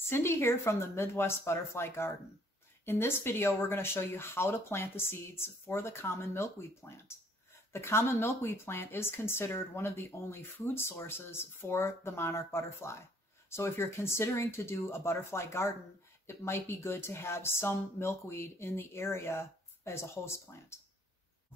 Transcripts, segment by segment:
Cindy here from the Midwest Butterfly Garden. In this video, we're going to show you how to plant the seeds for the common milkweed plant. The common milkweed plant is considered one of the only food sources for the monarch butterfly. So if you're considering to do a butterfly garden, it might be good to have some milkweed in the area as a host plant.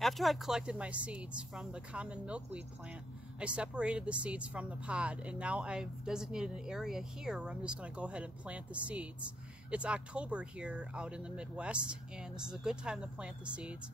After I've collected my seeds from the common milkweed plant, I separated the seeds from the pod and now I've designated an area here where I'm just going to go ahead and plant the seeds. It's October here out in the Midwest and this is a good time to plant the seeds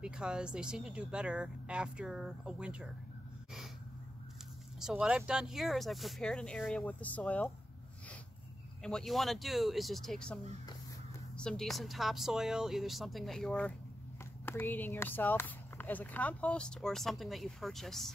because they seem to do better after a winter. So what I've done here is I've prepared an area with the soil and what you want to do is just take some some decent topsoil, either something that you're creating yourself as a compost or something that you purchase.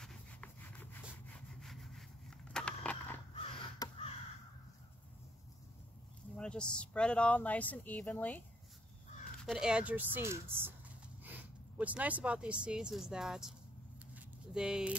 You want to just spread it all nice and evenly. Then add your seeds. What's nice about these seeds is that they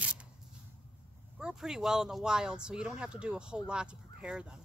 grow pretty well in the wild, so you don't have to do a whole lot to prepare them.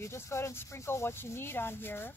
You just go ahead and sprinkle what you need on here.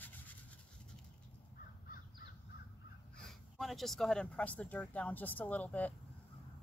You want to just go ahead and press the dirt down just a little bit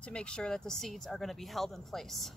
to make sure that the seeds are going to be held in place.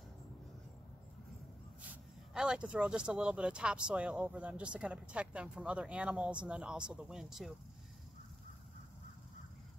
I like to throw just a little bit of topsoil over them just to kind of protect them from other animals and then also the wind too.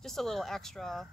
Just a little extra,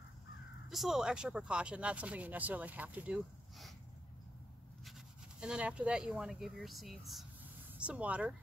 just a little extra precaution, not something you necessarily have to do. And then after that you want to give your seeds some water.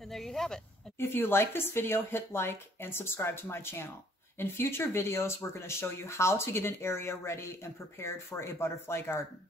And there you have it. If you like this video, hit like and subscribe to my channel. In future videos, we're going to show you how to get an area ready and prepared for a butterfly garden.